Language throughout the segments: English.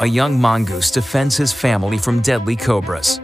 a young mongoose defends his family from deadly cobras.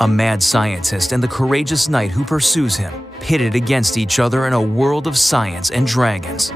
A mad scientist and the courageous knight who pursues him, pitted against each other in a world of science and dragons.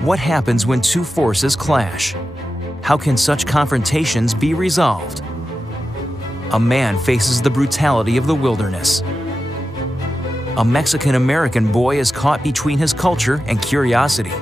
What happens when two forces clash? How can such confrontations be resolved? A man faces the brutality of the wilderness. A Mexican-American boy is caught between his culture and curiosity.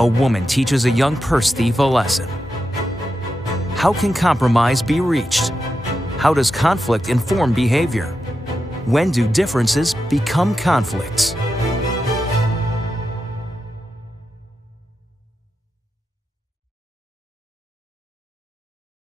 A woman teaches a young purse thief a lesson. How can compromise be reached? How does conflict inform behavior? When do differences become conflicts?